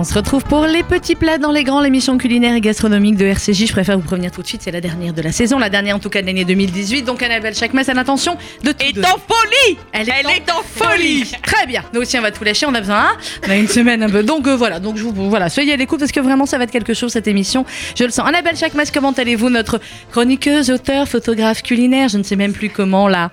On se retrouve pour les petits plats dans les grands, l'émission culinaire et gastronomique de RCJ. Je préfère vous prévenir tout de suite, c'est la dernière de la saison, la dernière en tout cas de l'année 2018. Donc Annabelle Chakmes a l'intention de tout est en folie Elle est, Elle en, est en folie Très bien. Nous aussi, on va tout lâcher. On a besoin. hein on a une semaine un peu. Donc euh, voilà. Donc je vous voilà. Soyez à l'écoute parce que vraiment, ça va être quelque chose cette émission. Je le sens. Annabelle Chakmes, comment allez-vous, notre chroniqueuse, auteur, photographe culinaire Je ne sais même plus comment la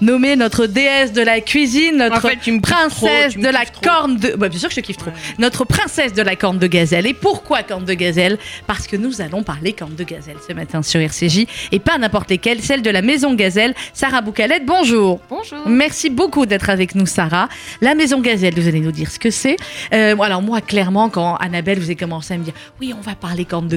nommer. Notre déesse de la cuisine, notre En fait, tu me kiffes trop, princesse tu me de la corne de. Ouais, bien sûr que je te kiffe trop. Notre princesse de la corne de gazelle. Et pourquoi corne de gazelle? Parce que nous allons parler corne de gazelle ce matin sur RCJ et pas n'importe lesquelles, celle de la maison Gazelle. Sarah Boucalette, bonjour. Bonjour. Merci beaucoup d'être avec nous, Sarah. La Maison Gazelle, vous allez nous dire ce que c'est. Euh, alors moi, clairement, quand Annabelle vous avez commencé à me dire, oui, on va parler corne de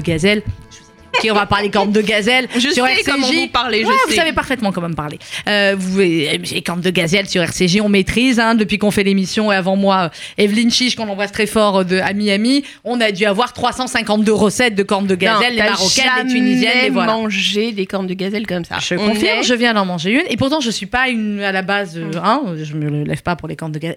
gazelle. Je vous ai on va parler corne de gazelle Je sur sais RCJ. comment vous parlez, je Ouais, sais. vous savez parfaitement comment me parler. Euh, vous, euh, les cornes de gazelle sur RCJ, on maîtrise. Hein, depuis qu'on fait l'émission, et avant moi, euh, Evelyne Chiche, qu'on embrasse très fort euh, de à Miami, on a dû avoir 352 recettes de cornes de gazelle, les marocaines, les tunisiennes, les voilà. mangé des cornes de gazelle comme ça. Je On confirme, est- je viens d'en manger une. Et pourtant, je suis pas une à la base. euh, hein, je me lève pas pour les cornes de gazelle.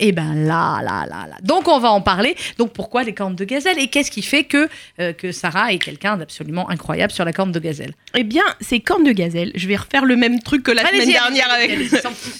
Et ben là, là, là, là. Donc, on va en parler. Donc, pourquoi les cornes de gazelle? Et qu'est-ce qui fait que, euh, que Sarah est quelqu'un d'absolument incroyable? Sur la corne de gazelle Eh bien, ces cornes de gazelle, je vais refaire le même truc que la semaine dernière avec.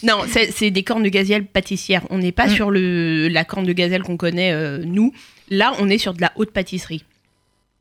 Non, c'est c'est des cornes de gazelle pâtissières. On n'est pas Mm. sur le, la corne de gazelle qu'on connaît, euh, nous. Là, on est sur de la haute pâtisserie.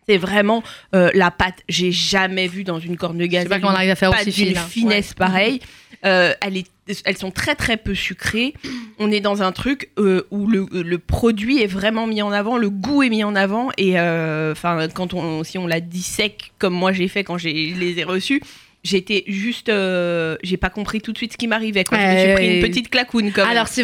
C'est vraiment euh, la pâte. J'ai jamais vu dans une corne de Je sais gazelle. pas comment on arrive à faire aussi fine. hein. finesse Ouais. pareille. Euh, elle est, elles sont très très peu sucrées. On est dans un truc euh, où le, le produit est vraiment mis en avant, le goût est mis en avant. Et enfin, quand on, si on la dissèque comme moi j'ai fait quand je les ai reçus, j'étais juste, euh, j'ai pas compris tout de suite ce qui m'arrivait. Quand je me suis pris une petite clacoune comme. Alors c'est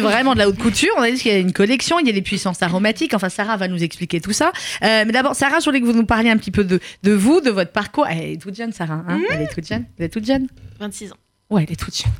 vraiment de la haute couture. On a dit qu'il y a une collection, il y a des puissances aromatiques. Enfin Sarah va nous expliquer tout ça. Euh, mais d'abord Sarah, je voulais que vous nous parliez un petit peu de, de vous, de votre parcours. Elle est toute jeune Sarah. Hein Elle est toute jeune. Vous êtes toute jeune 26 ans. Ouais, elle est toute jeune.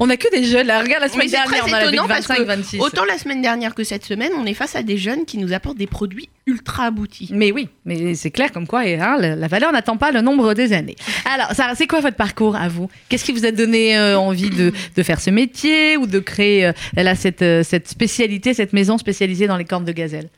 On a que des jeunes là. Regarde la semaine dernière, on avait étonnant parce 25, que 26. Autant la semaine dernière que cette semaine, on est face à des jeunes qui nous apportent des produits ultra aboutis. Mais oui, mais c'est clair comme quoi et, hein, la, valeur n'attend pas le nombre des années. Alors, Sarah, c'est quoi votre parcours à vous? Qu'est-ce qui vous a donné euh, envie de, de faire ce métier ou de créer euh, là, cette, euh, cette spécialité, cette maison spécialisée dans les cornes de gazelle?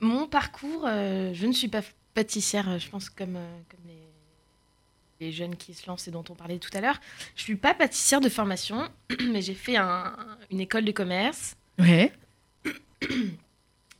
Mon parcours, euh, je ne suis pas pâtissière, je pense, comme, euh, comme les, les jeunes qui se lancent et dont on parlait tout à l'heure. Je suis pas pâtissière de formation, mais j'ai fait un- une école de commerce. Ouais.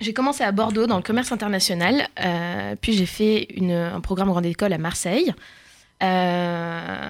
J'ai commencé à Bordeaux dans le commerce international, euh, puis j'ai fait une- un programme grande école à Marseille. Euh,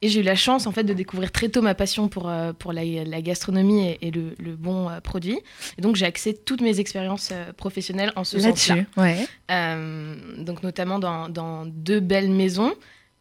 et j'ai eu la chance en fait de découvrir très tôt ma passion pour, euh, pour la, la gastronomie et, et le, le bon euh, produit. Et donc j'ai axé toutes mes expériences euh, professionnelles en ce sens-là. Là-dessus. Ouais. Donc notamment dans, dans deux belles maisons.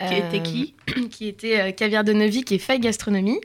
Qui euh, était qui Qui était euh, Caviar de qui est Faille Gastronomie.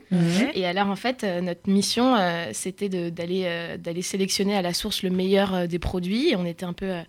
Et alors, en fait, euh, notre mission, euh, c'était d'aller euh, d'aller sélectionner à la source le meilleur euh, des produits. Et on était un peu euh,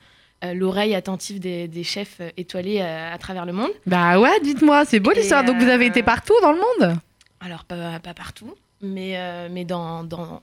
euh, l'oreille attentive des, des chefs euh, étoilés euh, à travers le monde. Bah ouais, dites-moi, c'est beau Et, l'histoire. Donc vous avez euh, été partout dans le monde? Alors, pas, pas partout, mais, euh, mais dans, dans,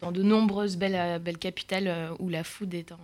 dans de nombreuses belles, euh, belles capitales euh, où la food est en,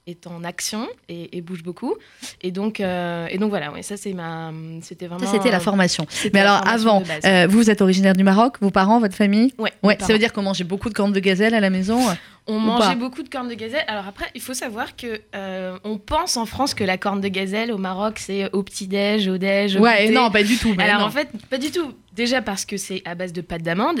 est en action et, et bouge beaucoup. Et donc, euh, et donc voilà, ouais, ça, c'est ma, c'était vraiment... Ça, c'était la formation. Mais la alors formation avant, euh, vous êtes originaire du Maroc, vos parents, votre famille Ouais, Ouais, ça veut dire qu'on mangeait beaucoup de cornes de gazelle à la maison On Ou mangeait beaucoup de cornes de gazelle. Alors après, il faut savoir que euh, on pense en France que la corne de gazelle au Maroc, c'est au petit-déj, au déj, au Ouais, goûter. non, pas du tout. Alors non. en fait, pas du tout. Déjà parce que c'est à base de pâte d'amande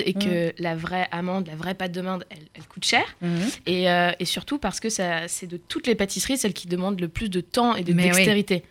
et que Mm. la vraie amande, la vraie pâte d'amande, elle, elle coûte cher. Et, euh, et surtout parce que ça, c'est de toutes les pâtisseries celle qui demande le plus de temps et de Mais oui. dextérité.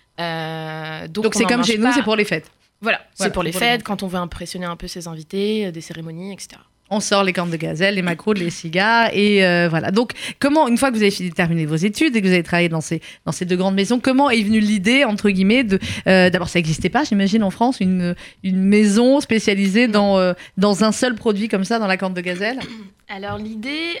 Euh, donc Donc on c'est comme chez nous, c'est pour les fêtes. Voilà, Voilà, c'est pour les c'est pour les fêtes, quand on veut impressionner un peu ses invités, euh, des cérémonies, etc. On sort les cornes de gazelle, les macros, les cigares, et euh, voilà. Donc, comment, une fois que vous avez fini de terminer vos études et que vous avez travaillé dans ces, dans ces deux grandes maisons, comment est venue l'idée, entre guillemets, de. euh, D'abord, ça n'existait pas, j'imagine, en France, une, une maison spécialisée dans, euh, dans un seul produit comme ça, dans la corne de gazelle? Alors l'idée,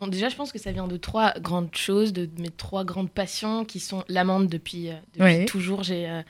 bon, déjà je pense que ça vient de trois grandes choses, de mes trois grandes passions qui sont l'amande depuis, depuis Oui. toujours. J'ai un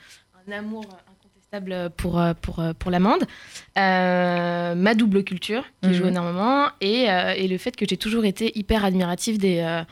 amour pour, euh, pour, euh, pour l'amande, Euh, ma double culture qui Mhm. joue énormément et, euh, et le fait que j'ai toujours été hyper admirative des... euh,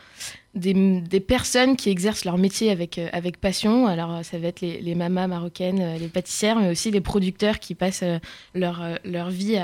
des, des personnes qui exercent leur métier avec, avec passion. Alors, ça va être les, les mamas marocaines, les pâtissières, mais aussi les producteurs qui passent leur, leur vie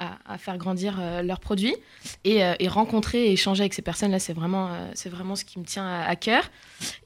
à, à, faire grandir euh, leurs produits et, euh, et, rencontrer et échanger avec ces personnes là c'est vraiment euh, c'est vraiment ce qui me tient à, cœur.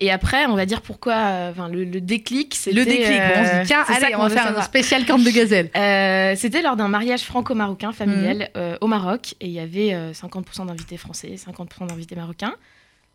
Et après on va dire pourquoi enfin le, déclic c'est le déclic on se dit tiens allez on va faire un spécial camp de gazelle. C'était lors d'un mariage franco-marocain familial mhm. au Maroc et il y avait 50% d'invités français 50% d'invités marocains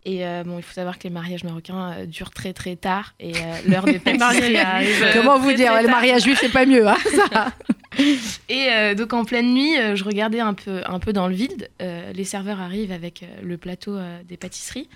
et bon, il faut savoir que les mariages marocains durent très très tard et l'heure des pâtisseries arrive. Comment vous dire, le mariage juif c'est pas mieux, hein, ça et euh, donc en pleine nuit, euh, je regardais un peu, un peu dans le vide. Euh, les serveurs arrivent avec le plateau des pâtisseries.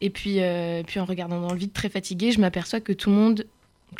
Et puis, puis en regardant dans le vide, très fatigué, je m'aperçois que tout le monde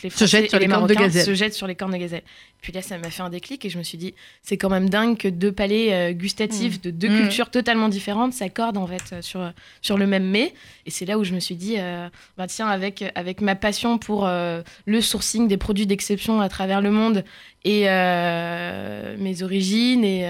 les se jettent sur les, cornes de gazelle. Se jettent sur les cornes de gazelle. Puis là, ça m'a fait un déclic et je me suis dit, c'est quand même dingue que deux palais euh, gustatifs mmh. de deux mmh. cultures totalement différentes s'accordent en fait euh, sur, sur le même mets. Et c'est là où je me suis dit, euh, bah tiens, avec, avec ma passion pour le sourcing des produits d'exception à travers le monde et mes origines, et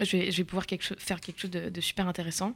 je, vais, je vais pouvoir quelque faire quelque chose de super intéressant.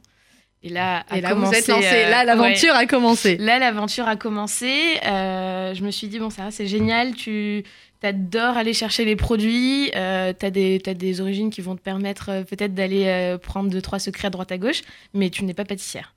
Et là, et là vous êtes lancé. Euh, là, l'aventure a commencé. Là, l'aventure a commencé. Euh, je me suis dit, bon, ça c'est génial. Tu adores aller chercher les produits. Euh, tu as, des origines qui vont te permettre euh, peut-être d'aller prendre deux, trois secrets à droite à gauche, mais tu n'es pas pâtissière.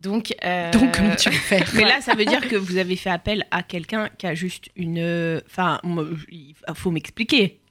Donc, Donc, comment tu fais Mais là, ça veut dire que vous avez fait appel à quelqu'un qui a juste une. Enfin, il faut m'expliquer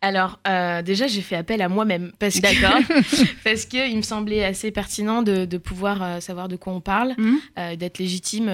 alors, euh, déjà, j'ai fait appel à moi-même parce D'accord. parce qu'il me semblait assez pertinent de, pouvoir euh, savoir de quoi on parle, mhm. euh, d'être légitime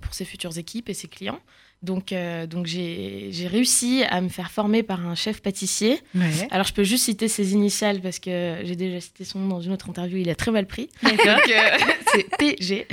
pour ses futures équipes et ses clients. Donc, donc j'ai réussi à me faire former par un chef pâtissier. Alors, je peux juste citer ses initiales parce que j'ai déjà cité son nom dans une autre interview. Il a très mal pris. c'est PG.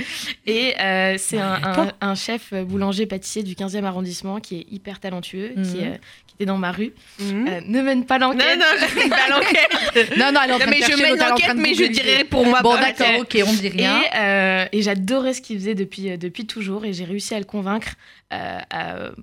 Et c'est un, chef boulanger-pâtissier du 15e arrondissement qui est hyper talentueux, mhm. qui, dans ma rue. Mhm. Euh, ne mène pas l'enquête. Non, non, je mène pas l'enquête. non, non, elle est en train mais je mène l'enquête, mais je dirais pour moi. Bon, d'accord, ok, on dit rien. Et, et j'adorais ce qu'il faisait depuis, depuis toujours et j'ai réussi à le convaincre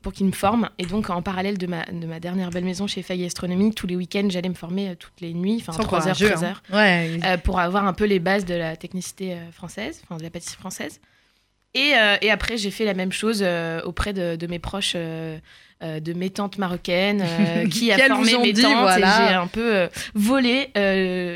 pour qu'il me forme. Et donc, en parallèle de ma, de ma dernière belle maison chez Feuille Astronomie, tous les week-ends, j'allais me former euh, toutes les nuits, enfin 3 heures, 13 heures, euh, pour avoir un peu les bases de la technicité euh, française, enfin de la pâtisserie française. Et, et après, j'ai fait la même chose auprès de, de, mes proches euh, de mes tantes marocaines euh, qui a formé mes dit, tantes et j'ai un peu euh, volé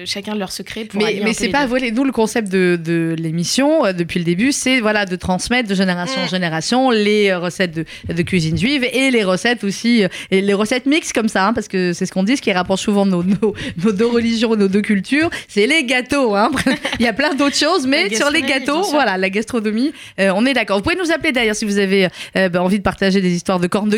chacun de leurs secrets pour mais, mais c'est pas voler nous le concept de, de l'émission depuis le début. C'est voilà de transmettre de génération en mm. génération les recettes de, de, cuisine juive et les recettes aussi et les recettes mixtes comme ça hein, parce que c'est ce qu'on dit ce qui rapproche souvent nos, nos, nos, deux religions nos deux cultures c'est les gâteaux hein. il y a plein d'autres choses mais sur les gâteaux voilà la gastronomie on est d'accord. Vous pouvez nous appeler d'ailleurs si vous avez bah, envie de partager des histoires de cornes de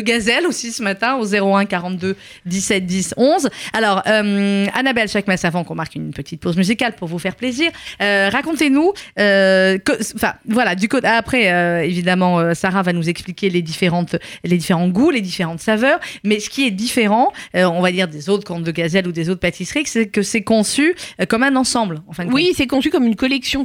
gazelle aussi ce matin au 01 42 17 10 11. Alors, euh, Annabelle, chaque masse avant qu'on marque une petite pause musicale pour vous faire plaisir, euh, racontez-nous, euh, enfin voilà, du côté après évidemment Sarah va nous expliquer les différentes, les différents goûts, les différentes saveurs, mais ce qui est différent, on va dire des autres contes de gazelle ou des autres pâtisseries, c'est que c'est conçu comme un ensemble. Enfin, oui, c'est conçu comme une collection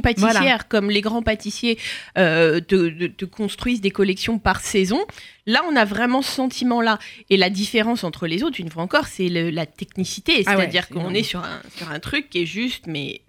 pâtissière, comme les grands pâtissiers te construisent des collections par saison. Là, on a vraiment ce sentiment-là. Et la différence entre les autres, une fois encore, c'est la technicité. Ah C'est-à-dire qu'on est sur un, sur un truc qui est juste, mais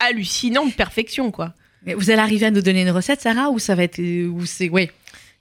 hallucinant de perfection, quoi. Mais vous allez arriver à nous donner une recette, Sarah, ou ça va être, ou c'est, ouais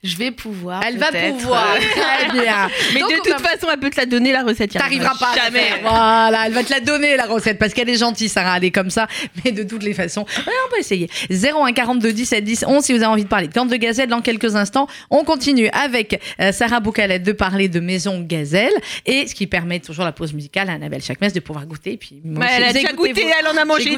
je vais pouvoir. Elle va pouvoir. Très bien. Mais de toute façon, elle peut te la donner, la recette. T'arriveras pas. Jamais. Voilà, elle va te la donner, la recette, parce qu'elle est gentille, Sarah. Elle est comme ça. Mais de toutes les façons, on peut essayer. 01 42 17 10 11 si vous avez envie de parler de de Gazelle dans quelques instants. On continue avec euh, Sarah Boucalet de parler de Maison Gazelle et ce qui permet toujours la pause musicale à Annabelle Chakmes de pouvoir goûter. puis, elle a déjà goûté, elle en a mangé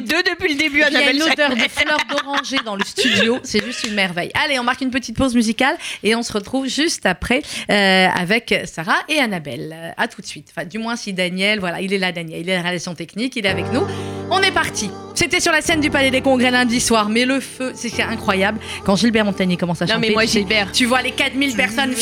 deux depuis le début, Annabelle Il y a une odeur de fleurs d'oranger dans le studio. C'est juste une merveille. Allez, on marque une petite pause musicale et on se retrouve juste après euh, avec Sarah et Annabelle. Euh, à tout de suite. Enfin, du moins si Daniel, voilà, il est là, Daniel, il est la relation technique, il est avec nous. On est parti. C'était sur la scène du Palais des Congrès lundi soir, mais le feu, c'est incroyable. Quand Gilbert Montagnier commence à chanter. Non, mais moi, Gilbert. Tu vois les 4000 personnes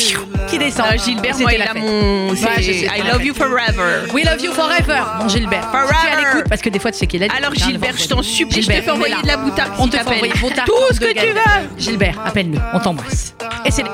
qui descendent. Ah, Gilbert, moi, il a mon. I love you forever. We love you forever, mon Gilbert. Forever. tu es à l'écoute, parce que des fois, tu sais qu'il est Alors, Gilbert, je t'en supplie, je te fais envoyer de la boutarde. On te fait envoyer Tout ce que tu veux. Gilbert, appelle-nous, on t'embrasse. Et c'est.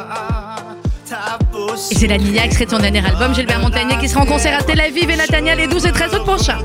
Et c'est la Lilia, extrait de son dernier album, Gilbert Montagnier, qui sera en concert à Tel Aviv et Natania les 12 et 13 août prochains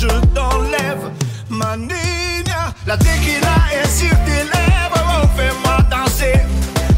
je t'enlève ma nina. La tequila est sur tes lèvres, oh, fais-moi danser.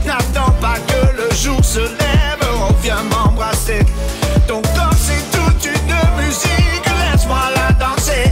N'attends pas que le jour se lève, oh, viens m'embrasser. Ton corps, c'est toute une musique, laisse-moi la danser.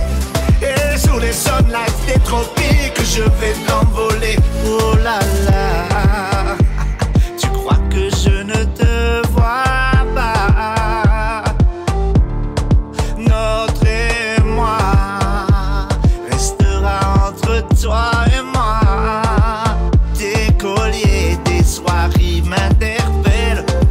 Et sous les sunlights des tropiques, je vais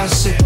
Viens m'embrasser.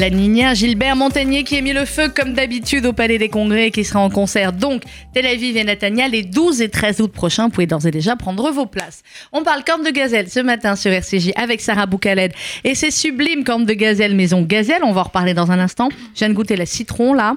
La Nina Gilbert Montagnier qui a mis le feu comme d'habitude au Palais des Congrès et qui sera en concert donc Tel Aviv et Natania les 12 et 13 août prochains. Vous pouvez d'ores et déjà prendre vos places. On parle corne de gazelle ce matin sur RCJ avec Sarah Boukaled et c'est sublime corne de gazelle maison gazelle. On va en reparler dans un instant. Je viens de goûter la citron là.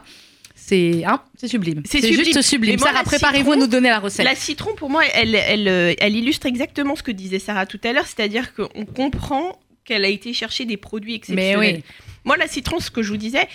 C'est hein, c'est sublime. C'est juste sublime. Moi, Sarah, préparez-vous à nous donner la recette. La citron, pour moi, elle, elle, elle illustre exactement ce que disait Sarah tout à l'heure, c'est-à-dire qu'on comprend qu'elle a été chercher des produits Mais exceptionnels. oui. Moi, la citron, ce que je vous disais,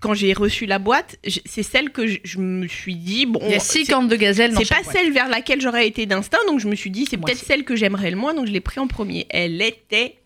quand j'ai reçu la boîte, c'est celle que je, je me suis dit, bon, Il y a six cornes de gazelle dans c'est pas boîte. celle vers laquelle j'aurais été d'instinct, donc je me suis dit, c'est peut-être celle que j'aimerais le moins, donc je l'ai pris en premier. Elle était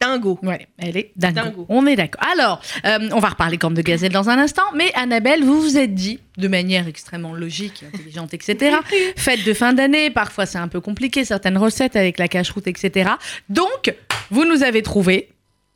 dingo. Ouais, elle est dingo. Dingo. On est d'accord. Alors, euh, on va reparler corne de gazelle dans un instant, mais Annabelle, vous vous êtes dit, de manière extrêmement logique, intelligente, etc., fête de fin d'année, parfois c'est un peu compliqué, certaines recettes avec la cache-route, etc. Donc, vous nous avez trouvé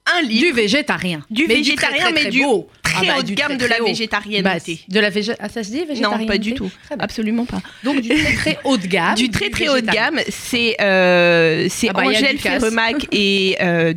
Un livre du végétarien. Du Mais végétarien, très, très, mais du beau. très Ah bah, haut de gamme très, de la végétarianité. Bah, de la végé... Ah, ça se dit végétarien Non, pas du tout. Absolument pas. Donc, du très, très haut de gamme. du très très haut de gamme, c'est euh, c'est Ah bah, Angèle. Ferremac et euh,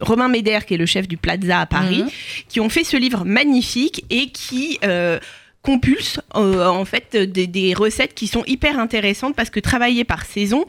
Romain Méder, qui est le chef du Plaza à Paris, Mhm. qui ont fait ce livre magnifique et qui euh, compulse euh, en fait des, des recettes qui sont hyper intéressantes parce que travaillées par saison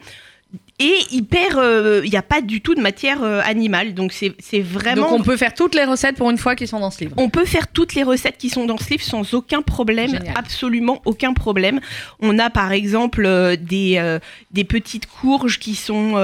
et hyper, euh, il n'y a pas du tout de matière euh, animale, donc c'est vraiment. Donc, on peut faire toutes les recettes pour une fois qui sont dans ce livre. On peut faire toutes les recettes qui sont dans ce livre sans aucun problème, Génial. absolument aucun problème. On a par exemple euh, des, des petites courges qui sont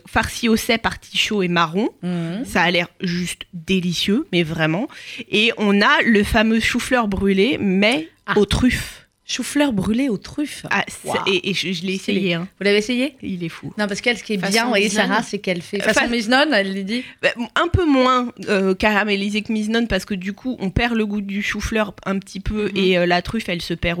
farcies au cèpe, artichaut et marron. Mhm. Ça a l'air juste délicieux, mais vraiment. Et on a le fameux chou-fleur brûlé, mais Ah. aux truffes. Chou-fleur brûlé aux truffes. Ah, et, et je, je l'ai essayé, hein. Vous l'avez essayé? Il est fou. Non, parce qu'elle, ce qui est Façon bien, vous voyez. Sarah, c'est qu'elle fait. Euh, Façon fa- Miznon, elle lui dit. Bah, un peu moins euh, caramélisé que Miznon parce que du coup on perd le goût du chou-fleur un petit peu Mhm. et euh, la truffe elle se perd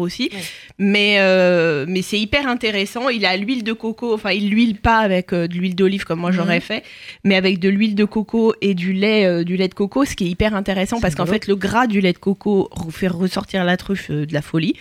aussi Ouais. mais euh, mais c'est hyper intéressant il a l'huile de coco enfin il l'huile pas avec euh, de l'huile d'olive comme moi j'aurais Mhm. fait mais avec de l'huile de coco et du lait euh, du lait de coco ce qui est hyper intéressant parce qu'en fait le gras du lait de coco fait ressortir la truffe euh, de la folie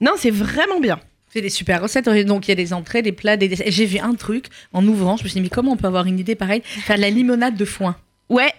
non c'est vraiment bien C'est des super recettes. Donc, il y a des entrées, des plats, des desserts. J'ai vu un truc en ouvrant. Je me suis dit, mais comment on peut avoir une idée pareille? Faire de la limonade de foin. ouais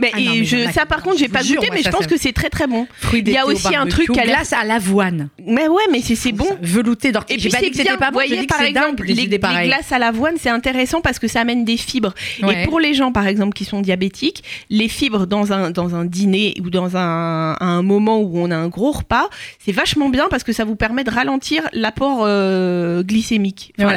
mais, Ah non, mais je, a ça par contre je j'ai pas jure, goûté mais ça, je pense que c'est très très bon Fruits Il y a aussi un truc à la- glace à l'avoine. mais ouais mais c'est bon Velouté d'ortie. Et puis c'est bien, pas bon. Voyez par exemple les, les glaces à l'avoine, c'est intéressant parce que ça amène des fibres. Ouais. Et pour les gens par exemple qui sont diabétiques, les fibres dans un dans un dîner ou dans un, un moment où on a un gros repas, c'est vachement bien parce que ça vous permet de ralentir l'apport euh, glycémique. Enfin, Ouais.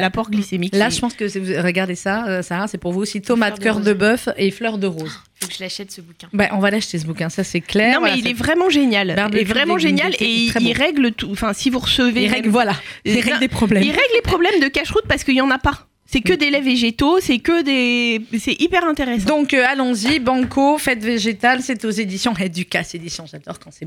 l'apport glycémique. Là, je pense que vous regardez ça, euh, Sarah, c'est pour vous aussi. Tomate, cœur de bœuf et fleur de rose. Faut que je l'achète ce bouquin. Ben, on va l'acheter ce bouquin, ça c'est clair. Non, Voilà, mais il est vraiment génial. Barbecue Il est vraiment génial et il, règle tout. Enfin, si vous recevez. il règle, voilà, il règle des problèmes. Il règle les problèmes de cache-route parce qu'il y en a pas. C'est que des laits végétaux, c'est que des. C'est hyper intéressant. Donc euh, allons-y, Banco, fête végétale, c'est aux éditions Educas éditions. J'adore quand c'est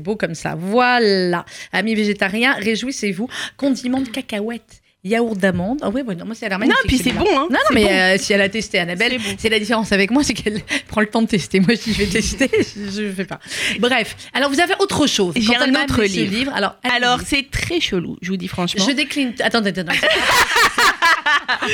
beau comme ça. Voilà, amis végétariens, réjouissez-vous. Condiment de cacahuètes. Yaourt d'amande. Ah ouais, ouais, non, moi, ça a l'air non, magnifique. puis c'est bon, hein. Non, non, mais bon. euh, si elle a testé Annabelle, C'est bon. la différence avec moi, c'est qu'elle prend le temps de tester. Moi, si je vais tester, je ne fais pas. Bref, alors vous avez autre chose. J'ai un autre ce livre. Alors, c'est très chelou, je vous dis franchement. Je décline. Attendez, attendez.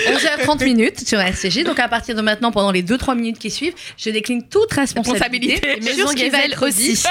11h30 minutes sur SCG. Donc, à partir de maintenant, pendant les 2-3 minutes qui suivent, je décline toute responsabilité Responsabilité. sur ce qui va être aussi.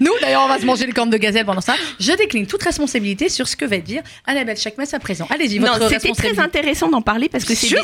Nous, d'ailleurs, on va se manger les cornes de gazelle pendant ça. Je décline toute responsabilité sur ce que va dire Annabelle Chakmes à présent. Allez-y, Non, votre c'était très intéressant d'en parler parce que c'est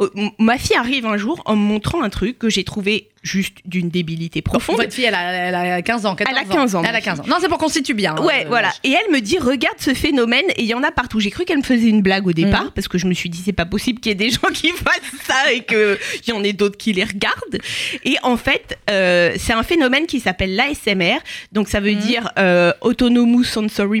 euh, ma fille arrive un jour en me montrant un truc que j'ai trouvé juste d'une débilité profonde. Votre fille, elle a, elle a 15 ans, 14 Elle a 15 ans, Elle a ma 15 ans. Non, c'est pour qu'on se situe bien. Ouais, Euh, voilà. Et elle me dit, regarde ce phénomène, et il y en a partout. J'ai cru qu'elle me faisait une blague au départ, Mhm. parce que je me suis dit, c'est pas possible qu'il y ait des gens qui fassent ça et qu'il y en ait d'autres qui les regardent. Et en fait, euh, c'est un phénomène qui s'appelle l'ASMR. Donc ça veut Mhm. dire euh, Autonomous Sensory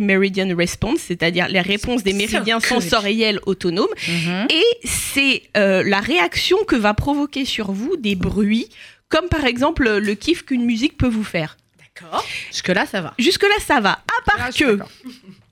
Meridian Response, c'est-à-dire les réponses des méridiens sensoriels autonomes. Mhm. Et c'est euh, la réaction que va provoquer sur vous des bruits, comme par exemple le kiff qu'une musique peut vous faire. D'accord. Jusque-là, ça va. Jusque-là, ça va. À part suis que,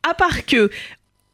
à part que,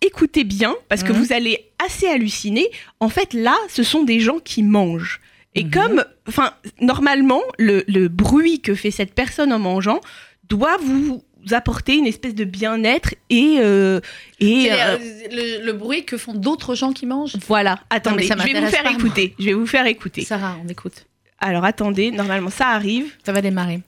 écoutez bien, parce que Mhm. vous allez assez halluciner. En fait, là, ce sont des gens qui mangent. Et Mhm. comme, enfin, normalement, le, le bruit que fait cette personne en mangeant doit vous apporter une espèce de bien-être et euh, et C'est, euh, le, le bruit que font d'autres gens qui mangent? voilà. Attendez, ça je vais vous faire moi. écouter. Je vais vous faire écouter. Sarah, on écoute. Alors attendez, normalement ça arrive. Ça va démarrer.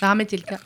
Sarah, mettez le cas.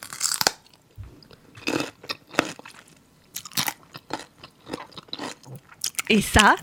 Et ça,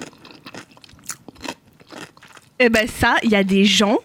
eh ben ça, il y a des gens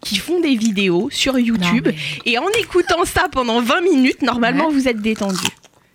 qui font des vidéos sur YouTube Non, et en écoutant ça pendant 20 minutes, normalement Ouais. vous êtes détendu.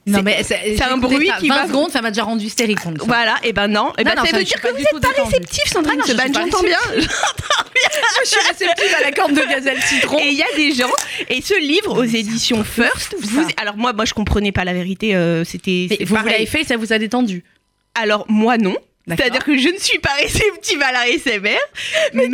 Non, mais c'est un bruit qui 20 va- secondes, ça m'a déjà rendu hystérique. Voilà, et ben non, et ben Non, ça veut dire que vous du êtes tout pas réceptif, Sandrine Ah non, je suis Seban, pas j'entends bien. je suis réceptive à la corne de gazelle citron. Et il y a des gens, et ce livre aux éditions First, vous- alors moi, moi je comprenais pas la vérité, euh, c'était Mais vous, vous l'avez fait, ça vous a détendu. Alors moi non. C'est-à-dire que je ne suis pas réceptive à la SMR, mais,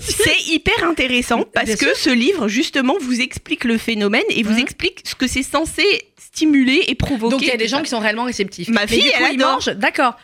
c'est hyper intéressant parce Bien que ce livre justement vous explique le phénomène et vous Mhm. explique ce que c'est censé stimuler et provoquer. Donc il y a des gens qui sont réellement réceptifs. Ma fille, coup, elle adore. D'accord.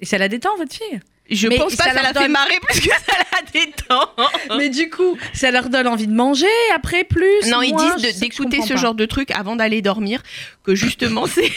Et ça la détend, votre fille? Je mais pense pas ça que ça la fait donne- marrer plus que ça la détend. Mais du coup, ça leur donne envie de manger après plus Non, ils disent d'écouter ce pas. genre de truc avant d'aller dormir, que justement c'est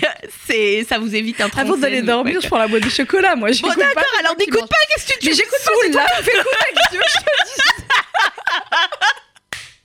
c'est ça vous évite un Avant d'aller dormir, je prends la boîte de chocolat, moi. Bon d'accord, alors n'écoute pas, qu'est-ce que tu Mais me j'écoute pas, c'est toi qui fais écouter, qu'est-ce que tu veux que je te dise?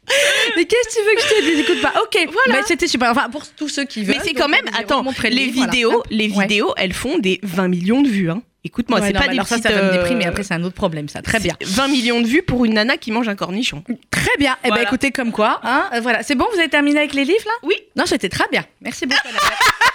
Mais qu'est-ce que tu veux que je te dise? Écoute pas. Ok, Voilà. Mais c'était super. Enfin, pour tous ceux qui veulent. Mais c'est quand même, attends, les voilà. vidéos, les Ouais. vidéos, elles font des 20 millions de vues. Hein. Écoute-moi, Ouais, c'est pas des alors ça, petites, ça va me euh, déprimer. Après, c'est un autre problème, ça. Très bien. 20 millions de vues pour une nana qui mange un cornichon. Très bien. Eh ben, Voilà. écoutez, comme quoi, hein, euh, voilà. C'est bon, vous avez terminé avec les livres, là? Oui. Non, c'était très bien. Merci beaucoup.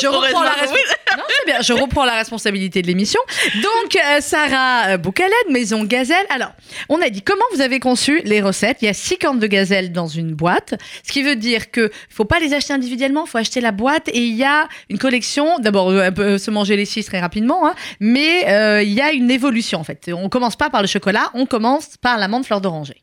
Je reprends, la responsabilité. Non, c'est bien. Je reprends la responsabilité de l'émission. Donc, euh, Sarah euh, Boucaled, Maison Gazelle. Alors, on a dit comment vous avez conçu les recettes. Il y a six cornes de gazelle dans une boîte, ce qui veut dire que faut pas les acheter individuellement, faut acheter la boîte et il y a une collection. D'abord, euh, elle peut se manger les six très rapidement, hein, mais euh, il y a une évolution en fait. On commence pas par le chocolat, on commence par l'amande fleur d'oranger.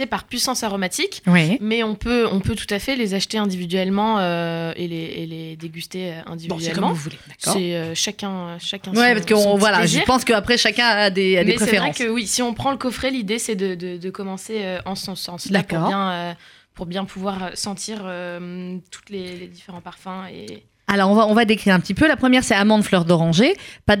Par puissance aromatique, Oui. mais on peut, on peut tout à fait les acheter individuellement euh, et, les, et les déguster euh, Bon, c'est comme individuellement. vous voulez, d'accord. c'est euh, chacun, chacun Ouais, son- parce que on- voilà, plaisir. je pense qu'après chacun a des, a des Mais c'est vrai préférences. que oui, si on prend le coffret, l'idée c'est de, de, de commencer euh, en son sens. Là, pour D'accord. bien, euh, pour bien pouvoir sentir euh, tous les, les différents parfums. Et... Alors, on va, on va décrire un petit peu. La première, c'est amande fleur d'oranger. Pâte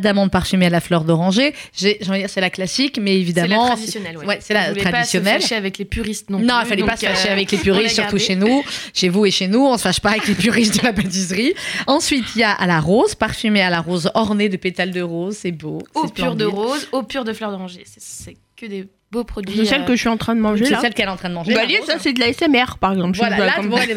d'amande parfumée à la fleur d'oranger. J'ai envie de dire, c'est la classique, mais C'est la évidemment. traditionnelle. Ouais, ouais, c'est la traditionnelle. Pas se fâcher avec les puristes non, Non, il fallait pas se fâcher euh, avec les puristes, surtout chez nous, chez vous et chez nous. On se fâche pas avec les puristes de la pâtisserie. Ensuite, il y a à la rose, parfumée à la rose, ornée de pétales de rose. C'est beau. Eau c'est pure de rose, eau pure de fleur d'oranger. C'est que des beaux produits. C'est celle euh, que je suis en train de manger C'est là. celle qu'elle est en train de manger. Bah, rose. ça c'est de la SMR par exemple. Je Voilà, là, comme- bon, elle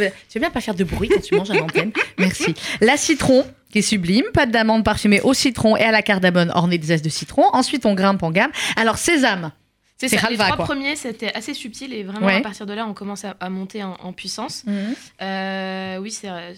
est- tu veux bien pas faire de bruit quand tu manges à l'antenne. Merci. La citron, qui est sublime. Pâte d'amande parfumée au citron et à la cardamone ornée des zestes de citron. Ensuite, on grimpe en gamme. Alors, sésame. C'est ça. Les halva, trois quoi. premiers, c'était assez subtil et vraiment Ouais. à partir de là, on commence à, à monter en, en puissance. Mhm. Euh, oui, c'est euh,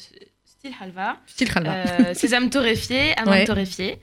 style halva. Style halva. Euh, sésame torréfié, amande Ouais. torréfiée.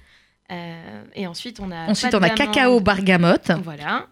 Euh, et ensuite, on a. Ensuite, on a cacao bergamote. Voilà.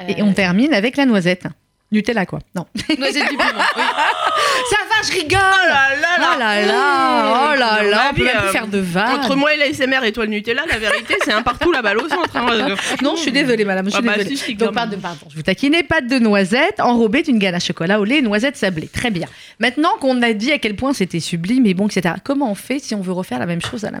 Et Euh, on termine avec la noisette. Nutella, quoi. Non. Noisette du piment. oui. Ça va, je rigole Oh là là Oh là là Oh là là On peut même plus euh, faire de vannes. Entre moi et l'ASMR et toi le Nutella, la vérité, c'est un partout la balle au centre. hein. Non, je suis désolée, madame. Je suis Ah bah, désolée. si, si, Donc, quand pardon, je vous taquinais. Pâte de noisette enrobée d'une ganache chocolat au lait et noisettes sablées. Très bien. Maintenant qu'on a dit à quel point c'était sublime et bon, etc., comment on fait si on veut refaire la même chose à la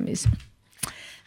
maison?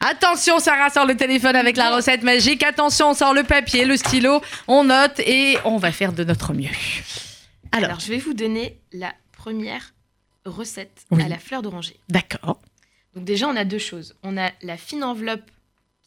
Attention, Sarah sort le téléphone avec la recette magique. Attention, on sort le papier, le stylo, on note et on va faire de notre mieux. Alors, Alors, je vais vous donner la première recette Oui. à la fleur d'oranger. d'accord. Donc, déjà, on a deux choses. On a la fine enveloppe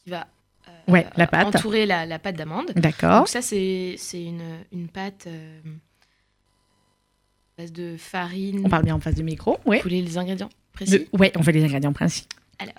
qui va euh, Ouais, la pâte. entourer la, la pâte d'amande. D'accord. Donc, ça, c'est une, une pâte euh, base de farine. On parle bien en face du micro. Oui. Vous voulez les ingrédients précis? ouais, on fait les ingrédients principaux. Alors,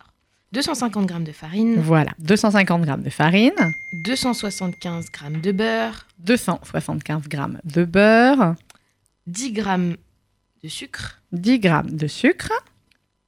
250 g de farine, Voilà. 250 g de farine, 275 g de beurre, 275 g de beurre, 10 g de sucre, 10 g de sucre,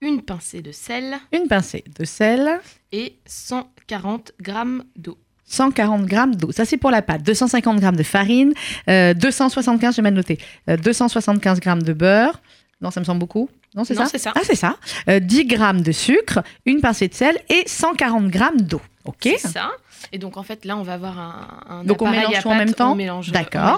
une pincée de sel une pincée de sel, et 140 g d'eau. 140 g d'eau. Ça, c'est pour la pâte. 250 g de farine, euh, 275, j'ai mal noté, euh, 275 g de beurre. Non, ça me semble beaucoup. Non, c'est ça. Ah, c'est ça. Euh, 10 g de sucre, une pincée de sel et 140 g d'eau. OK C'est ça. Et donc en fait là on va avoir un, un Donc, on mélange à tout en même temps On mélange, D'accord. on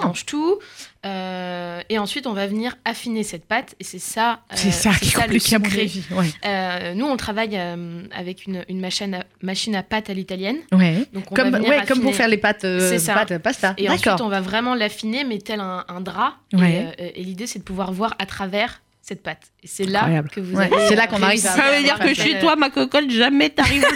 mélange tout. Euh, et ensuite on va venir affiner cette pâte et c'est ça. euh, C'est ça qui est compliqué à mon secret. avis. Ouais. Euh, nous on travaille euh, avec une, une machine, à, machine à pâte à l'italienne. Ouais. Donc on Comme, va venir ouais, comme pour faire les pâtes, euh, pâtes pasta. Et ensuite on va vraiment l'affiner mais tel un, un drap. Ouais. Et, euh, et l'idée c'est de pouvoir voir à travers cette pâte. Et c'est là Incroyable. que vous Ouais, c'est là qu'on arrive Ça veut dire que chez toi, ma cocotte, jamais t'arrives à le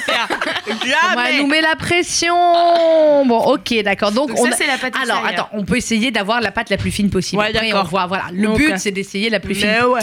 faire. Jamais. nous met la pression. Bon, ok, d'accord. Donc, Donc on ça a- c'est la pâte Alors, attends, on peut essayer d'avoir la pâte la plus fine possible. Ouais, Après, on voit, voilà. Le Donc, but, c'est d'essayer la plus fine. Mais ouais.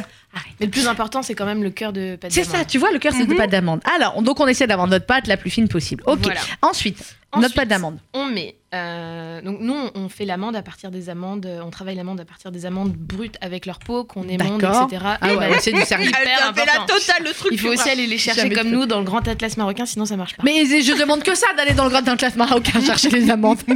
Mais le plus important c'est quand même le cœur de pâte C'est d'amande. ça, tu vois, le cœur, c'est de Mhm. pâte d'amande. Alors, donc, on essaie d'avoir notre pâte la plus fine possible. Ok. Voilà. Ensuite, notre Ensuite, pâte d'amande. On met. Euh, donc nous, on- fait l'amande à partir des amandes. euh, On travaille l'amande à partir des amandes brutes avec leur peau qu'on émonde, etc. Ah Et ouais, bah, c'est du sérieux. hyper Elle t'a fait la important. totale, le truc. Il faut aussi aller les chercher comme nous dans le grand atlas marocain, sinon ça marche pas. Mais je demande que ça d'aller dans le grand classe marocain chercher les amandes.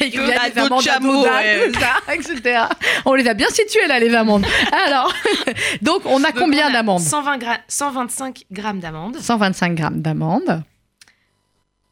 Et qu'il y a des amandes ouais. etc. On les a bien situées là, les amandes. Alors, donc on a Donc, combien d'amandes 120 gra- 125 grammes d'amandes. 125 grammes d'amandes,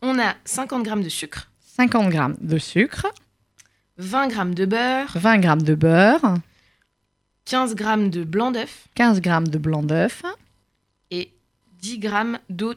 On a 50 grammes de sucre, 50 grammes de sucre, 20 grammes de beurre, 20 grammes de beurre, 15 grammes de blanc d'œuf 15 grammes de blanc d'œuf, et 10 grammes d'eau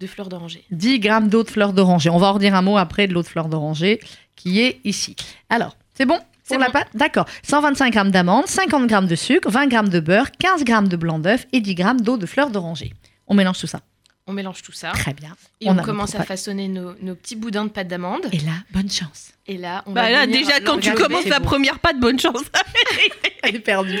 de fleur d'oranger. 10 grammes d'eau de fleur d'oranger. On va en redire un mot après de l'eau de fleur d'oranger qui est ici. Alors, c'est bon C'est pour la bon. pâte? D'accord. 125 grammes d'amandes, 50 grammes de sucre, 20 grammes de beurre, 15 grammes de blanc d'œuf et 10 grammes d'eau de fleur d'oranger. On mélange tout ça. On mélange tout ça Très bien. et On commence à pâte. façonner nos, nos petits boudins de pâte d'amande. Et là, bonne chance. Et là, on Bah va là, venir déjà, quand tu commences la première patte, bonne chance. Elle est perdue.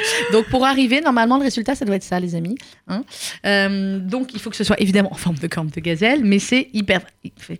Donc, pour arriver, normalement, le résultat, ça doit être ça, les amis. Hein Euh, donc, il faut que ce soit évidemment en forme de corne de gazelle, mais c'est hyper.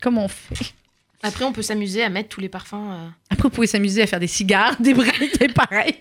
Comment on fait Après, on peut s'amuser à mettre tous les parfums. euh, Après, vous pouvez s'amuser à faire des cigares, des briques, et pareil.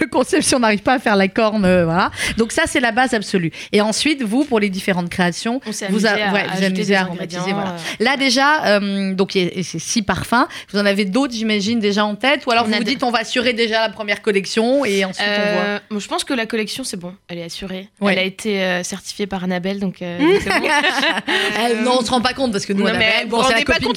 Le concept, si on n'arrive pas à faire la corne, euh, voilà. Donc ça, c'est la base absolue. Et ensuite, vous, pour les différentes créations, On s'est Vous amusé a- à, ouais, à vous ajouter amusez des à ingrédients, aromatiser, voilà. euh, là déjà, euh, donc il y a- et c'est six parfums. Vous en avez d'autres, j'imagine, déjà en tête, ou alors On vous a vous de- dites, on va assurer déjà la première collection et ensuite on voit? euh, bon, je pense que la collection, c'est bon. Elle est assurée. Ouais. Elle a été euh, certifiée par Annabelle, donc euh, c'est bon. Non, on se rend pas compte parce que nous, non, Annabelle, mais bon, vous c'est la rendez pas copine compte,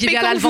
qui mais vient là quand le vous-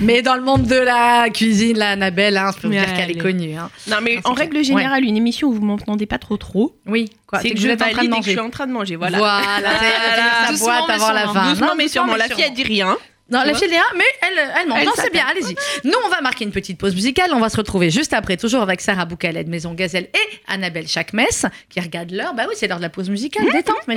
Mais dans le monde de la cuisine, là, Annabelle, hein, je peux vous dire qu'elle est connue. hein. Non, mais en règle générale, une émission où vous m'entendez pas trop trop, Oui, quoi. c'est que, je êtes en train de que je manger. suis en train de manger. Voilà. Voilà, c'est- elle a fini sa Doucement, boîte avant la fin. Doucement Non, mais sûrement. La fille, elle dit rien. Non, la fille là, mais elle, elle monte. Elle Non, c'est bien, allez-y. Nous, on va marquer une petite pause musicale. On va se retrouver juste après, toujours avec Sarah Boucalet de Maison Gazelle et Annabelle Chakmes, qui regarde l'heure. Bah oui, c'est l'heure de la pause musicale. Détente, ma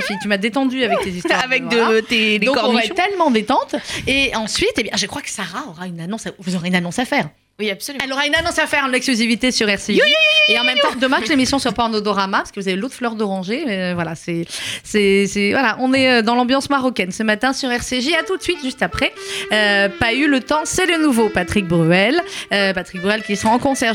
fille. Tu m'as détendue avec tes histoires. Avec voilà. de tes les Donc, on va être tellement détente. Et ensuite, eh bien, je crois que Sarah aura une annonce. À... Vous aurez une annonce à faire. Oui, absolument. Elle aura une annonce à faire en exclusivité sur RCI. et en même temps, dommage que l'émission soit pas en odorama, parce que vous avez l'autre fleur d'oranger. mais, euh, voilà, c'est, c'est, c'est- voilà, on est euh, dans l'ambiance marocaine ce matin sur RCJ. À tout de suite, juste après. Euh, pas eu le temps, c'est le nouveau Patrick Bruel. Euh, Patrick Bruel qui sera en concert,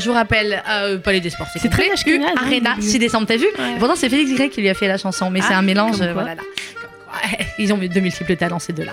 je vous rappelle, euh, Palais des Sports. C'est très ashkénaze, hein, Arena, le- 6 décembre, t'as vu. Pourtant, c'est Félix Gray qui lui a fait la chanson, mais c'est Ah, un mélange. comme euh, quoi. voilà, là. Comme quoi, Ils ont eu de multiples talents, ces deux-là.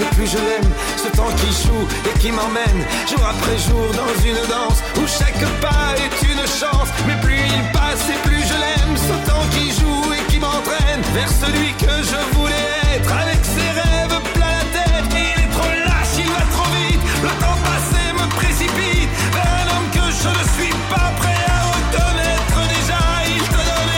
Et plus je l'aime. Ce temps qui joue et qui m'emmène Jour après jour dans une danse Où chaque pas est une chance. Mais plus il passe et plus je l'aime. Ce temps qui joue et qui m'entraîne Vers celui que je voulais être. Avec ses rêves plein la tête Il est trop lâche, il va trop vite. Le temps passé me précipite Vers un homme que je ne suis pas prêt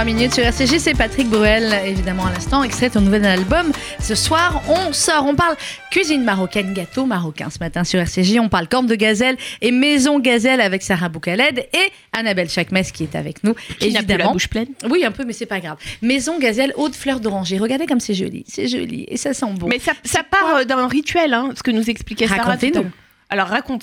43 minutes sur RCG, c'est Patrick Bruel, évidemment à l'instant, extrait de ton nouvel album. Ce soir, on sort, on parle cuisine marocaine, gâteau marocain. Ce matin sur RCJ, on parle corne de gazelle et maison gazelle avec Sarah Boukaled et Annabelle Chakmes qui est avec nous, Qui n'a plus la bouche pleine. Oui, un peu, mais c'est pas grave. Maison gazelle, haute fleur d'oranger. Regardez comme c'est joli, c'est joli et ça sent bon. Mais ça, ça part euh, d'un rituel, hein, ce que nous expliquait Sarah. Racontez-nous. Alors raconte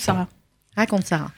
Sarah. Raconte Sarah.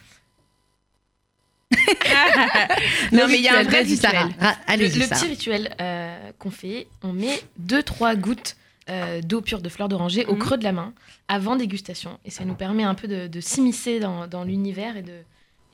non mais il y a un vrai rituel. Ra- Le, petit rituel euh, qu'on fait, on met 2-3 gouttes euh, d'eau pure de fleur d'oranger au Mhm. creux de la main avant dégustation. Et ça nous permet un peu de, de s'immiscer dans, dans l'univers et, de,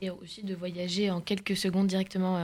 et aussi de voyager en quelques secondes directement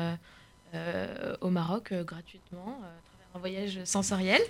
euh, au Maroc gratuitement à travers un voyage sensoriel.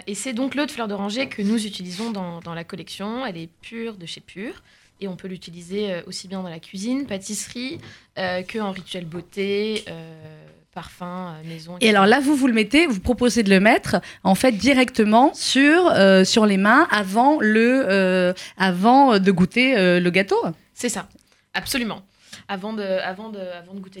Et c'est donc l'eau de fleur d'oranger que nous utilisons dans, dans la collection. Elle est pure de chez Pure. Et on peut l'utiliser euh, aussi bien dans la cuisine, pâtisserie, euh, que en rituel beauté, euh, parfum, euh, maison. Et alors là, vous vous le mettez, vous proposez de le mettre en fait directement sur euh, sur les mains avant le avant de goûter le gâteau. C'est ça, absolument. avant de, avant de, avant de goûter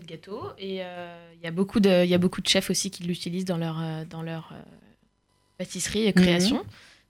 le gâteau. Et il y a beaucoup de, y a beaucoup de chefs aussi qui l'utilisent dans leur, dans leur pâtisserie et création.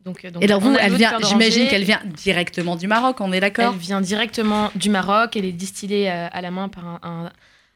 Donc, euh, donc, Et alors, on vous, elle vient, j'imagine qu'elle vient directement du Maroc, on est Elle d'accord vient directement du Maroc. Elle est distillée euh, à la main par un, un-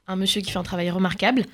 un monsieur qui fait un travail remarquable.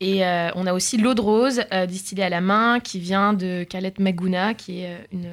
Et euh, on a aussi l'eau de rose euh, distillée à la main qui vient de Khalet Magouna, qui est une,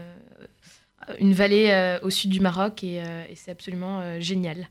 une vallée euh, au sud du Maroc. Et, et c'est absolument génial.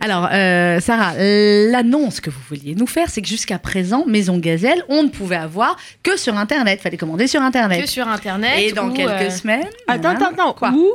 Alors, euh, Sarah, l'annonce que vous vouliez nous faire, c'est que jusqu'à présent, Maison Gazelle, on ne pouvait avoir que sur Internet. Fallait commander sur Internet. Que sur Internet. Et dans ou, quelques euh, semaines. Attends, voilà. attends, attends. Quoi Où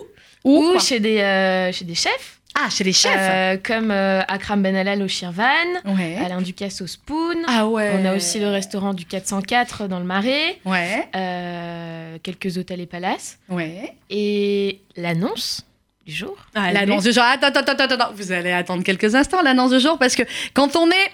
Ou ou quoi chez des, euh, chez des chefs, Ah, chez les chefs. euh, comme euh, Akram Benalal au Shirvan, ouais. Alain Ducasse au Spoon. Ah ouais. On a aussi le restaurant du 404 dans le Marais, Ouais, euh, quelques hôtels et palaces. ouais. Et l'annonce du jour. L'annonce du jour. Attends, attends, attends, attends. Vous allez attendre quelques instants, l'annonce du jour, parce que quand on est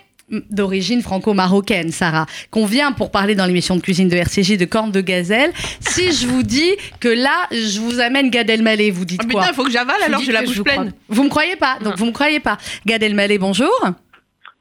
d'origine franco-marocaine, Sarah, qu'on vient pour parler dans l'émission de cuisine de RCJ de Corne de Gazelle, si je vous dis que là, je vous amène Gad Elmaleh, vous dites Ah, quoi il faut que j'avale alors, j'ai la bouche vous pleine. Vous me croyez pas Donc Non. vous me croyez pas. Gad Elmaleh, bonjour.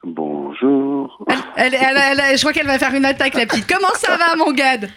Bonjour. Elle, elle- elle- elle- je crois qu'elle va faire une attaque, la petite. Comment ça va, mon Gad?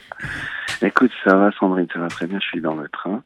Écoute, ça va Sandrine, ça va très bien, je suis dans le train.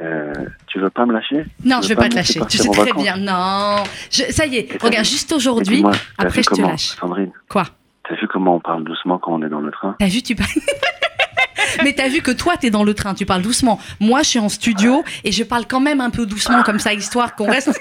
Euh, tu veux pas me lâcher? Non, je veux pas te lâcher. Tu sais très vacances? bien. Non. Je- ça y est, Et regarde, juste aujourd'hui. Après, je te lâche. Sandrine, Quoi? T'as vu comment on parle doucement quand on est dans le train? T'as vu, tu parles. Mais t'as vu que toi, t'es dans le train, tu parles doucement. Moi, je suis en studio et je parle quand même un peu doucement, comme ça, histoire qu'on reste.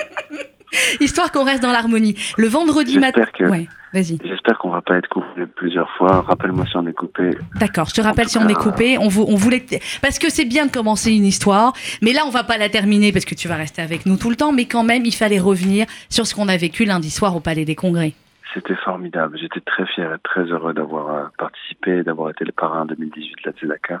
histoire qu'on reste dans l'harmonie. Le vendredi matin. J'espère que, Ouais, vas-y. j'espère qu'on va pas être coupé plusieurs fois. Rappelle-moi si on est coupé. D'accord, je te rappelle si on est coupé. On, vou- on voulait. Parce que c'est bien de commencer une histoire, mais là, on va pas la terminer parce que tu vas rester avec nous tout le temps. Mais quand même, il fallait revenir sur ce qu'on a vécu lundi soir au Palais des Congrès. C'était formidable. J'étais très fier et très heureux d'avoir euh, participé, d'avoir été le parrain 2018 de la Tzedaka.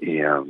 Et euh,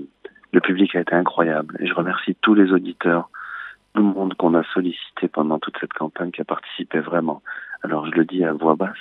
le public a été incroyable. Et je remercie tous les auditeurs, tout le monde qu'on a sollicité pendant toute cette campagne qui a participé vraiment. Alors je le dis à voix basse,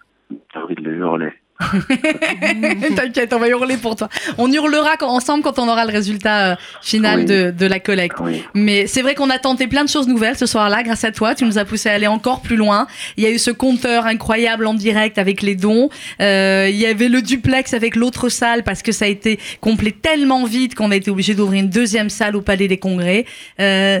j'ai envie de le hurler. T'inquiète, on va hurler pour toi. On hurlera quand- ensemble quand on aura le résultat euh, final Oui. de, de la collecte. Oui. Mais c'est vrai qu'on a tenté plein de choses nouvelles ce soir-là, grâce à toi. Tu nous as poussé à aller encore plus loin. Il y a eu ce compteur incroyable en direct avec les dons. Euh, il y avait le duplex avec l'autre salle parce que ça a été complet tellement vite qu'on a été obligé d'ouvrir une deuxième salle au Palais des Congrès. Euh,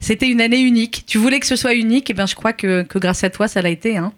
C'était une année unique. Tu voulais que ce soit unique, et ben je crois que, que grâce à toi, ça l'a été. Hein.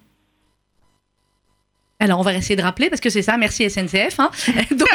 Alors, on va essayer de rappeler parce que c'est ça. Merci SNCF. Hein. Donc,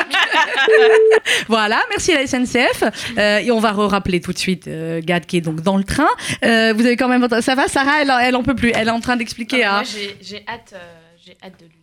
voilà, merci la SNCF. Euh, et on va re-rappeler tout de suite euh, Gad qui est donc dans le train. Euh, vous avez quand même. Ça va, Sarah? Elle, elle en peut plus. Elle est en train d'expliquer. Ah, à Moi, j'ai hâte, j'ai hâte de lui.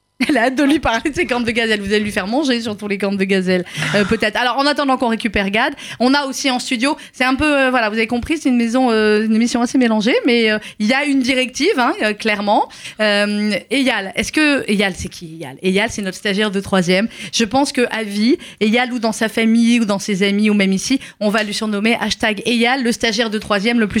Elle a hâte de lui parler de ses cornes de gazelle. Vous allez lui faire manger surtout les cornes de gazelle, euh, peut-être. Alors, en attendant qu'on récupère Gad, on a aussi en studio, c'est un peu, euh, voilà, vous avez compris, c'est une maison, euh, une émission assez mélangée, mais il y a une directive, hein, clairement. Eyal, est-ce que Eyal, c'est qui Eyal? Eyal, c'est notre stagiaire de troisième. Je pense que à vie, Eyal ou dans sa famille ou dans ses amis ou même ici, on va lui surnommer hashtag Eyal, le stagiaire de troisième le plus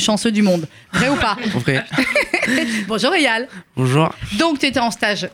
chanceux du monde. Vrai ou pas? Vrai. Bonjour Eyal. Bonjour. Donc, tu étais en stage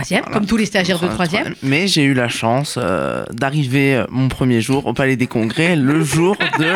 troisième, Voilà. comme tous les stagiaires de troisième. Mais j'ai eu la chance euh, d'arriver euh, mon premier jour au Palais des Congrès, le jour de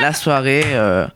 la soirée euh,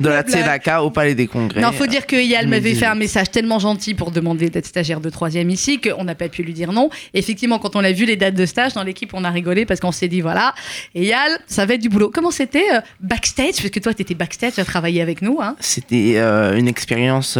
de la. Tzedaka au Palais des Congrès. Non, faut dire que Yal m'avait 2018. fait un message tellement gentil pour demander d'être stagiaire de troisième ici qu'on n'a pas pu lui dire non. Effectivement, quand on a vu les dates de stage dans l'équipe, on a rigolé parce qu'on s'est dit voilà, Yal, ça va être du boulot. Comment c'était euh, backstage? Parce que toi, tu étais backstage, tu as travaillé avec nous. Hein. C'était euh, une expérience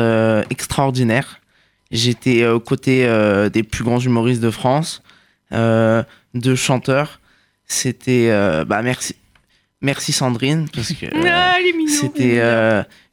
extraordinaire. J'étais euh, aux côtés euh, des plus grands humoristes de France, euh, de chanteurs. C'était bah merci merci Sandrine parce que Ah. C'était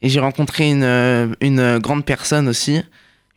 et j'ai rencontré une une grande personne aussi,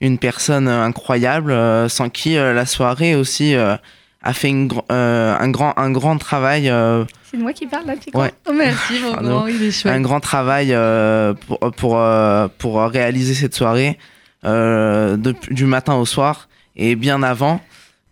une personne incroyable sans qui la soirée aussi a fait une gr- euh, un grand un grand travail euh, C'est moi qui parle là, petit Ouais. Oh, merci, mon grand, il est chouette. un grand travail euh, pour pour pour réaliser cette soirée de- du matin au soir et bien avant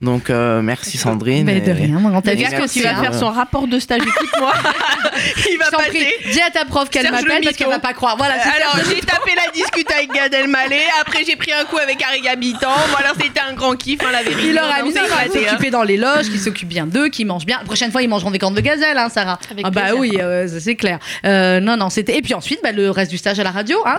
Donc euh, merci Sandrine. Mais de rien, on t'a Et vu Regarde ce que tu il va à- faire son rapport de stage, écoute-moi. il va prie, passer. dis à ta prof qu'elle m'appelle le parce qu'elle va pas croire. Voilà, c'est Alors, j'ai tapé la discute avec Gad Elmaleh. Après, j'ai pris un coup avec Harry Habitant. Bon, alors, c'était un grand kiff, hein, la vérité. Il leur a mis éclaté, hein. s'occuper dans les loges, qui s'occupe bien d'eux, qui mangent bien. La prochaine fois, ils mangeront des cornes de gazelle, hein, Sarah. Avec ah bah plaisir. oui, euh, c'est clair. Euh, non, non, c'était. Et puis ensuite, bah, le reste du stage à la radio, hein,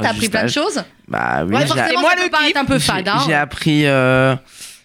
t'as appris plein de choses. Bah oui, Ouais, forcément, moi le kiff. un peu j'ai fade. hein. j'ai appris,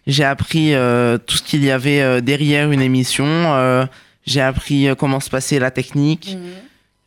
j'ai appris euh, tout ce qu'il y avait euh, derrière une émission. euh, j'ai appris euh, comment se passait la technique. Mhm.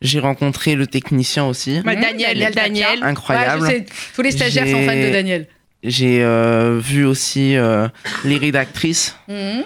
J'ai rencontré le technicien aussi. Bah, Mhm, Daniel, Daniel Daniel. Incroyable. Ouais, je sais, tous les stagiaires sont fans de Daniel. J'ai euh, vu aussi euh, les rédactrices. Mhm.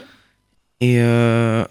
Et, euh,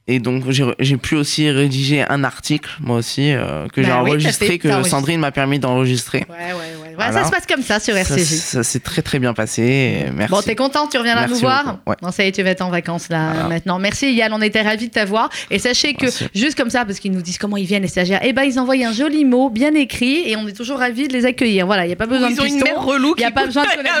et donc, j'ai j'ai pu aussi rédiger un article, moi aussi, euh, que Bah j'ai oui, enregistré, fait- que. Sandrine m'a permis d'enregistrer. Ouais, ouais, ouais. Voilà. Ça se passe comme ça sur Ça, RCJ. ça s'est très très bien passé. Merci. Bon, t'es content, tu reviens là Merci nous voir ouais. Non, ça y est, tu vas être en vacances là Voilà. maintenant. Merci Yann, on était ravis de t'avoir. Et sachez que, Merci. juste comme ça, parce qu'ils nous disent comment ils viennent les stagiaires, eh ben ils envoient un joli mot bien écrit et on est toujours ravis de les accueillir. Voilà, il n'y a pas besoin Ils de ont une piston. mère relou Il n'y a pas besoin de connaître.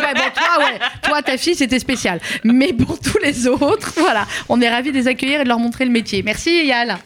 Ouais, bon, toi, ouais. Toi, ta fille, c'était spécial. Mais pour tous les autres, voilà, on est ravis de les accueillir et de leur montrer le métier. Merci, Yann.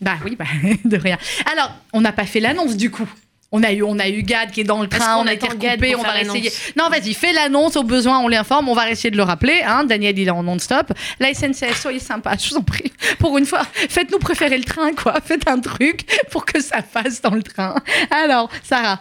Bah oui, bah, de rien. Alors, on n'a pas fait l'annonce du coup. On a eu, on a eu Gad qui est dans le train, on a été recoupé, on va essayer. Non, vas-y, fais l'annonce, au besoin, on l'informe, on va essayer de le rappeler. Hein. Daniel, il est en non-stop. La SNCF, soyez sympa, je vous en prie. Pour une fois, faites-nous préférer le train, quoi. Faites un truc pour que ça passe dans le train. Alors, Sarah.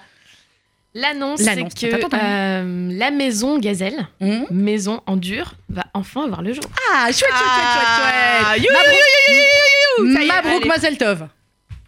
L'annonce, c'est que euh, la maison Gazelle, Hum maison en dur, va enfin voir le jour. Ah, chouette, chouette, chouette, chouette, chouette. Mabrouk allez. Mazel Tov.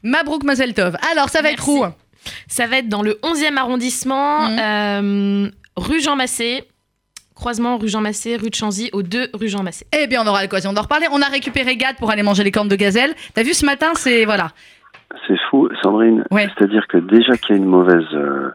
Mabrouk Mazel Tov. Alors, ça va être où Ça va être dans le 11e arrondissement, Mhm. euh, rue Jean Massé, croisement rue Jean Massé, rue de Chanzy, aux deux rue Jean Massé. Eh bien, on aura l'occasion d'en reparler. On a récupéré Gad pour aller manger les cornes de gazelle. T'as vu ce matin, c'est voilà. C'est fou, Sandrine. Ouais. C'est-à-dire que déjà qu'il y a une mauvaise euh,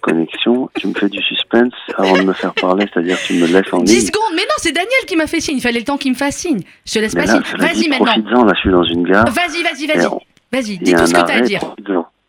connexion, tu me fais du suspense avant de me faire parler, c'est-à-dire tu me laisses en 10 ligne. secondes. Mais non, c'est Daniel qui m'a fait signe. Il fallait le temps qu'il me fasse signe. Je te laisse Mais pas signe. Vas-y maintenant. là je suis dans une gare. Vas-y, vas-y, vas-y. Vas-y, dis tout ce que tu as à dire.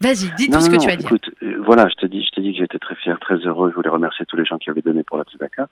Vas-y, dis Non, tout ce que non, tu as à dire. écoute, euh, voilà, je te dis, je te dis que j'étais très fier, très heureux. Je voulais remercier tous les gens qui avaient donné pour la Tzedaka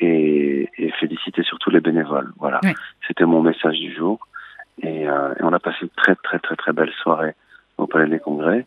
et, et féliciter surtout les bénévoles. Voilà, Ouais. c'était mon message du jour. Et, euh, et on a passé une très très très très belle soirée au Palais des Congrès.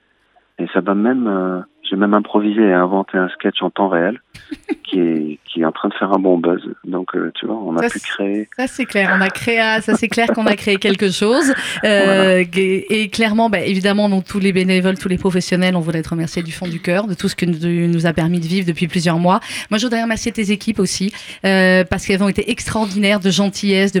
Et ça va même, euh, j'ai même improvisé et inventé un sketch en temps réel qui est qui est en train de faire un bon buzz. Donc euh, tu vois, on a Ça, pu créer. Ça c'est clair, on a créé, ça c'est clair qu'on a créé quelque chose. Euh, et, et clairement, bah, évidemment, donc tous les bénévoles, tous les professionnels, on voulait te remercier du fond du cœur de tout ce que nous, nous a permis de vivre depuis plusieurs mois. Moi, je voudrais remercier tes équipes aussi euh, parce qu'elles ont été extraordinaires de gentillesse, de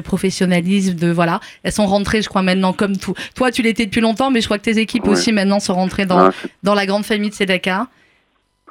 professionnalisme, de voilà. Elles sont rentrées, je crois maintenant comme tout. Toi, tu l'étais depuis longtemps, mais je crois que tes équipes Ouais. aussi maintenant sont rentrées dans dans la grande famille de Sedaka.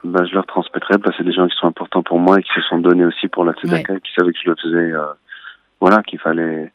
Bah, je leur transmettrai parce que c'est des gens qui sont importants pour moi et qui se sont donnés aussi pour la Tzedaka, qui savaient que je le faisais. euh, voilà, qu'il fallait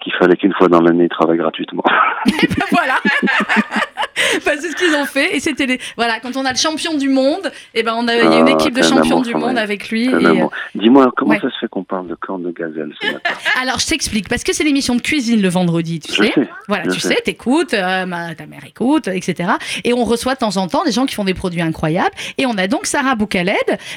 qu'il fallait qu'une fois dans l'année ils travaillent gratuitement. voilà. Bah, c'est ce qu'ils ont fait et c'était les... voilà quand on a le champion du monde et ben on a il y a une Ah, équipe de champions du monde avec lui et. Dis-moi, comment ouais. ça se fait qu'on parle de cornes de gazelle ce matin? Alors je t'explique parce que c'est l'émission de cuisine le vendredi tu Je sais sais. voilà je tu sais. t'écoutes euh, ma- ta mère écoute etc et on reçoit de temps en temps des gens qui font des produits incroyables et on a donc Sarah Boukaled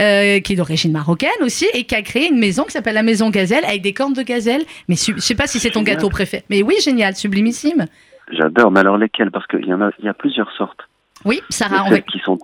euh, qui est d'origine marocaine aussi et qui a créé une maison qui s'appelle la maison gazelle avec des cornes de gazelle mais je sais pas si c'est ton gâteau préféré mais oui génial sublimissime J'adore, mais alors lesquelles? Parce qu'il y en a, il y a plusieurs sortes. oui Il y Sarah a va celles qui sont,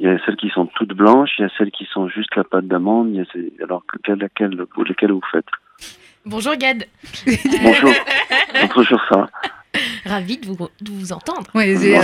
il y a celles qui sont toutes blanches, il y a celles qui sont juste la pâte d'amande. il y a ces- Alors quelle, laquelle, lesquelles vous faites? Bonjour Gad, Bonjour, bonjour ça. ravi de vous, de vous entendre. Oui, elle,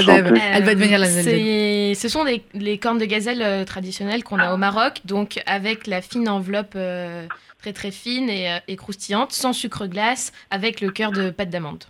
elle va devenir la Euh, c'est- Ce sont des, les cornes de gazelle euh, traditionnelles qu'on a au Maroc, donc avec la fine enveloppe euh, très très fine et, euh, et croustillante, sans sucre glace, avec le cœur de pâte d'amande.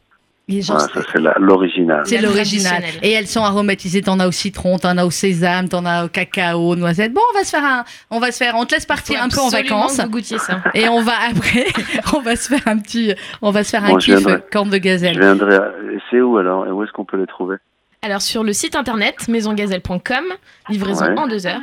Voilà, ça c'est l'original. C'est l'original. Et elles sont aromatisées. T'en as au citron, t'en as au sésame, t'en as au cacao, noisette. Bon, on va se faire un, on va se faire, on te laisse partir un peu en vacances. que Vous goûtiez ça. Et on va après, on va se faire un petit, on va se faire un Bon, je kiff viendrai. corne de Je gazelle. viendrai. et C'est où alors? Et où est-ce qu'on peut les trouver? Alors sur le site internet maisongazelle.com, livraison Ouais. en deux heures,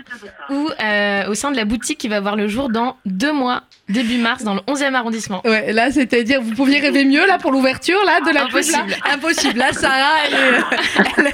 ou euh, au sein de la boutique qui va voir le jour dans deux mois, début mars, dans le 11e arrondissement. Ouais, là, c'est-à-dire, vous pouviez rêver mieux là pour l'ouverture là de la pub, là Impossible. Impossible. Là, Sarah, elle est, elle est-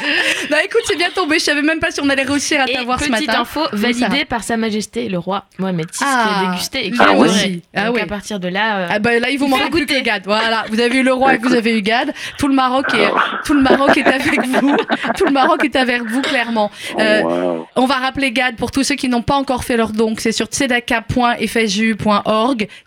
Non, écoute, c'est bien tombé. Je savais même pas si on allait réussir à t'avoir ce petite matin. info, Oui, validée par Sa Majesté le roi Mohamed VI qui Ah, a dégusté et qui ah a adoré. Ah Donc oui. à partir de là, euh, Ah bah là, ils plus que Gad. Voilà, vous avez eu le roi et vous avez eu Gad. Tout le Maroc est, tout le Maroc est avec vous. Tout le Maroc est avec vous, clairement. Euh, Oh, wow. On va rappeler Gad pour tous ceux qui n'ont pas encore fait leur don, c'est sur tzedaka.fju.org,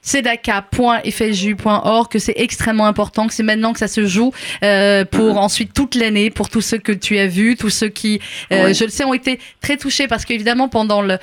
tzedaka.fju.org, que c'est extrêmement important, que c'est maintenant que ça se joue euh, pour ensuite toute l'année, pour tous ceux que tu as vus, tous ceux qui, euh, je le sais, ont été très touchés parce qu'évidemment pendant le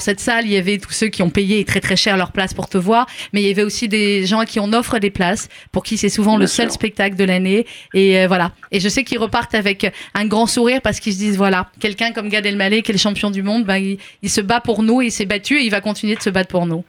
cette salle, il y avait tous ceux qui ont payé très très cher leur place pour te voir, mais il y avait aussi des gens à qui on offre des places, pour qui c'est souvent le seul sûr. spectacle de l'année, et euh, voilà. Et je sais qu'ils repartent avec un grand sourire parce qu'ils se disent voilà, quelqu'un comme Gad Elmaleh, qui est le champion du monde, ben, il, il se bat pour nous, et il s'est battu et il va continuer de se battre pour nous.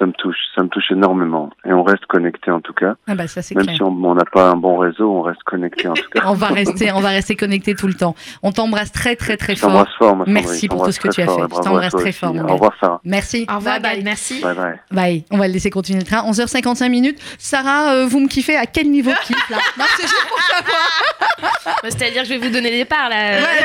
Ça me touche, ça me touche énormément. Et on reste connecté en tout cas. Ah bah ça c'est Même clair. si on n'a pas un bon réseau, on reste connecté en tout cas. On va rester, on va rester connecté tout le temps. On t'embrasse très très très Je fort. t'embrasse fort, ma. Merci pour tout ce que tu as fort fait. Je t'embrasse toi très fort, Au revoir, Sarah. Merci. au revoir, Bye bye. Merci. Bye bye. Bye. On va le laisser continuer le train. 11h55 minutes. Sarah, euh, vous me kiffez à quel niveau de kiff là? Non, c'est juste pour savoir. C'est-à-dire que je vais vous donner des parts là. Ouais,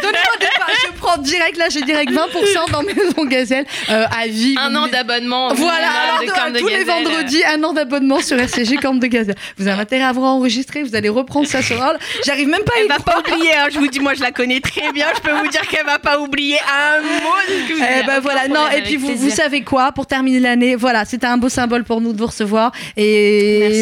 Donnez-moi des parts. Je prends direct là, j'ai direct 20% dans Maison Gazelle euh, à vie. Un an me- d'abonnement. Voilà, de de tous les vendredis, un an d'abonnement sur RCG Corne de Gazelle. Vous avez intérêt à vous enregistrer, vous allez reprendre ça sur. Là, J'arrive même pas à y Elle va pas oublier, hein, je vous dis, moi je la connais très bien, je peux vous dire qu'elle va pas oublier un mot Eh ben voilà, non, et puis vous, vous savez quoi, pour terminer l'année, voilà, c'était un beau symbole pour nous de vous recevoir. Et Merci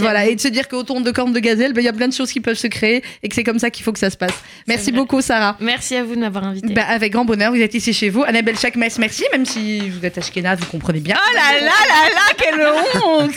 voilà, et de se dire qu'autour de Corne de Gazelle, ben, il y a plein de choses qui peuvent se créer et que c'est comme ça qu'il faut que ça se passe. Merci beaucoup, Sarah. Merci à vous de m'avoir invité. Ben, avec grand bonheur, vous êtes ici chez vous. Annabelle Chakmes, merci, même si vous êtes ashkénaze, vous comprenez bien. Oh là là là là, quelle honte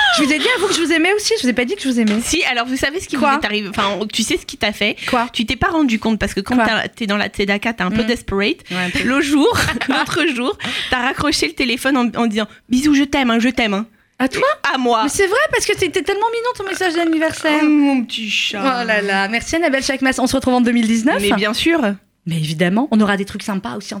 Je vous ai dit à vous que je vous aimais aussi, je vous ai pas dit que je vous aimais. Si, alors vous savez ce qui Quoi vous est arrivé Enfin, tu sais ce qui t'a fait Quoi Tu t'es pas rendu compte parce que quand t'es dans la Tzedaka, t'es un peu Mm. desperate. Le jour, l'autre jour, t'as raccroché le téléphone en, en disant Bisous, je t'aime, hein, je t'aime. hein. À toi À moi. Mais c'est vrai, parce que c'était tellement mignon ton message d'anniversaire. Oh, mon petit chat. Oh là là, merci Annabelle Chakmas. On se retrouve en 2019. Mais bien sûr, Mais évidemment, on aura des trucs sympas aussi en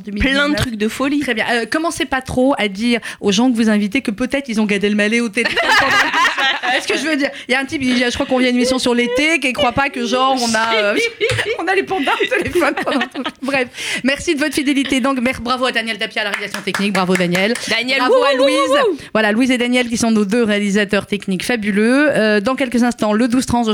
2019. plein de trucs de folie. Très bien. Euh, commencez pas trop à dire aux gens que vous invitez que peut-être ils ont Gad Elmaleh au téléphone. le- Est-ce que je veux dire Il y a un type, il dit, je crois qu'on vient une émission sur l'été, qui croit pas que genre on a, euh, on a les pandas au téléphone. pendant tout- Bref, merci de votre fidélité. Donc, bravo à Daniel Tapia à la réalisation technique. Bravo Daniel. Daniel, Bravo wouh, à Louise. wouh, wouh. Voilà, Louise et Daniel qui sont nos deux réalisateurs techniques fabuleux. Euh, dans quelques instants, le 12-30 de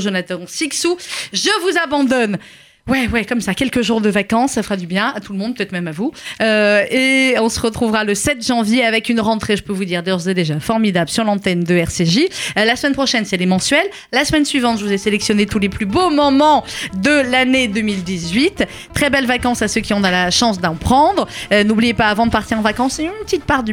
Jonathan Sixou. Je vous abandonne. Ouais, ouais, comme ça, quelques jours de vacances, ça fera du bien à tout le monde, peut-être même à vous. Euh, et on se retrouvera le 7 janvier avec une rentrée, je peux vous dire d'ores et déjà, formidable sur l'antenne de RCJ. Euh, la semaine prochaine, c'est les mensuels. La semaine suivante, je vous ai sélectionné tous les plus beaux moments de l'année 2018. Très belles vacances à ceux qui ont la chance d'en prendre. Euh, N'oubliez pas, avant de partir en vacances, une petite part du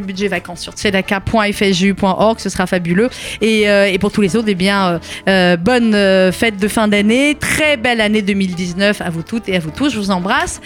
budget vacances sur tzedaka.fju.org, ce sera fabuleux. Et, et pour tous les autres, eh bien, bonne fête de fin d'année, très belle année 2019 à vous toutes et à vous tous. Je vous embrasse